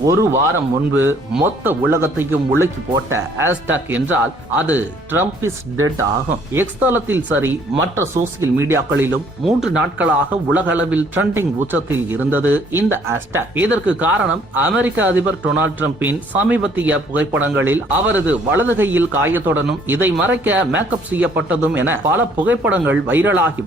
ஒரு வாரம் முன்பு மொத்த உலகத்தையும் உலக்கி போட்ட ஹேஷ்டாக் என்றால் அது ட்ரம்ப் இஸ் டெட் ஆகும். எக்ஸ் தளத்தில் சரி மற்ற சோசியல் மீடியாக்களிலும் மூன்று நாட்களாக உலக அளவில் ட்ரெண்டிங் உச்சத்தில் இருந்தது இந்த ஹேஷ்டாக். இதற்கு காரணம் அமெரிக்க அதிபர் டொனால்ட் ட்ரம்பின் சமீபத்திய புகைப்படங்களில் அவரது வலது கையில் காயத்துடனும் இதை மறைக்க மேக்கப் செய்யப்பட்டதும் என பல புகைப்படங்கள் வைரலாகி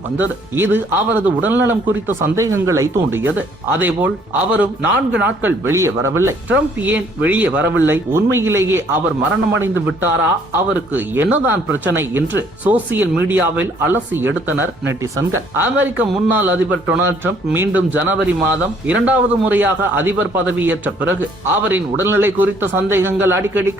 வந்தது. இது அவரது உடல்நலம் குறித்த சந்தேகங்களை தூண்டியது. அதேபோல் அவரும் நான்கு நாட்கள் வெளியே வரவில்லை. ட்ரம்ப் ஏன் வெளியே வரவில்லை? உண்மையிலேயே அவர் மரணமடைந்து விட்டாரா? அவருக்கு என்னதான் பிரச்சனை என்று சோசியல் மீடியாவில் அலசி எடுத்தனர் நெட்டிசன்கள். அமெரிக்க முன்னாள் அதிபர் டொனால்ட் ட்ரம்ப் மீண்டும் ஜனவரி மாதம் இரண்டாவது முறையாக அதிபர் பதவியேற்ற பிறகு அவரின் உடல்நிலை குறித்த சந்தேகங்கள் அடிக்கடி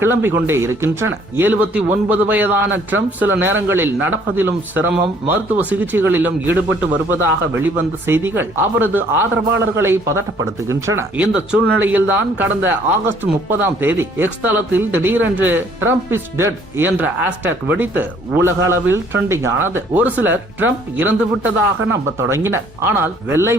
கிளம்பிக் கொண்டே இருக்கின்றன. எழுபத்தி ஒன்பது வயதான ட்ரம்ப் சில நேரங்களில் நடப்பதிலும் சிரமம் மருத்துவ சிகிச்சைகளிலும் ஈடுபட்டு வருவதாக வெளிவந்த செய்திகள் அவரது ஆதரவாளர்களை பதட்டப்படுத்துகின்றன. இந்த சூழ்நிலையில்தான் கடந்த ஆகஸ்ட் முப்பதாம் தேதி எக்ஸ் தளத்தில் திடீரென்று ட்ரம்ப் இஸ் டெட் என்ற ஹேஷ்டேக் வெடித்து உலக அளவில் ட்ரெண்டிங் ஆனது. ஒரு சிலர் ட்ரம்ப் இறந்து விட்டதாக நம்ப தொடங்கினர். ஆனால் வெள்ளை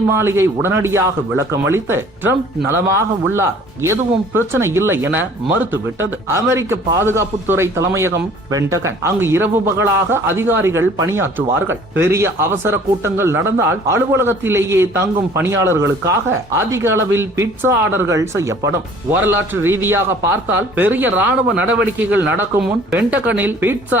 மாளிகை உடனடியாக விளக்கமளித்து ட்ரம்ப் நலமாக உள்ளார். எதுவும் பிரச்சனை இல்லை என மறுத்துவிட்டது அமெரிக்க பாதுகாப்புத்துறை தலைமையகம் பென்டகன் அங்கு இரவு பகலாக அதிகாரிகள் பணியாற்றுவார்கள். பெரிய அவசர கூட்டங்கள் நடந்தால் அலுவலகத்திலேயே தங்கும் பணியாளர்களுக்காக அதிக அளவில் பிட்சா ஆர்டர்கள் செய்யப்படும். வரலாற்று ரீதியாக பார்த்தால் பெரிய ராணுவ நடவடிக்கைகள் நடக்கும் முன் பென்டகனில் பீட்சா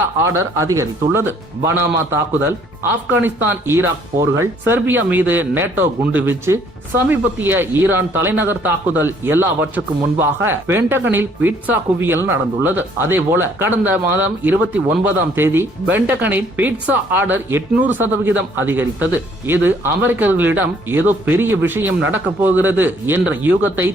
ஆர்டர் அதிகரித்துள்ளது. பனாமா தாக்குதல் ஆப்கானிஸ்தான் ஈராக் போர்கள் செர்பியா மீது நேட்டோ குண்டுவீச்சு சமீபத்திய ஈரான் தலைநகர் தாக்குதல் எல்லாவற்றுக்கும் முன்பாக பென்டகனில் பீட்சா குவியல் நடந்துள்ளது. அதேபோல கடந்த மாதம் இருபத்தி ஒன்பதாம் தேதி பென்டகனின் பீட்சா ஆர்டர் எட்நூறு சதவிகிதம் அதிகரித்தது. இது அமெரிக்கர்களிடம் ஏதோ பெரிய விஷயம் நடக்கப் போகிறது என்ற யூகத்தை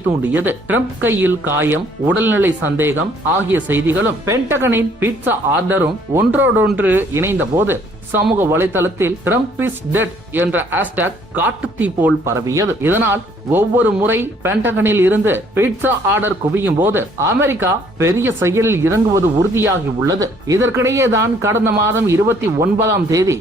தூண்டியது. ட்ரம்ப் கையில் காயம் உடல்நிலை சந்தேகம் ஆகிய செய்திகளும் பென்டகனின் பீட்சா ஆர்டரும் ஒன்றோடொன்று இணைந்த போது சமூக வலைதளத்தில் ட்ரம்ப் இஸ் டெட் என்ற ஹேஷ்டாக் காட்டுத்தீ போல் பரவியது. இதனால் ஒவ்வொரு முறை பென்டகனில் இருந்து பீட்சா ஆர்டர் குவியும் போது அமெரிக்கா பெரிய செயலில் இறங்குவது உறுதியாகி உள்ளது. இதற்கிடையே தான் கடந்த மாதம் இருபத்தி ஒன்பதாம் தேதி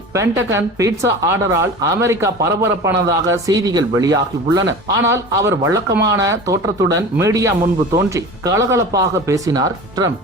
பென்டகன் பீட்சா ஆர்டரால் அமெரிக்கா பரபரப்பானதாக செய்திகள் வெளியாகி உள்ளன. ஆனால் அவர் வழக்கமான தோற்றத்துடன் மீடியா முன்பு தோன்றி கலகலப்பாக பேசினார் ட்ரம்ப்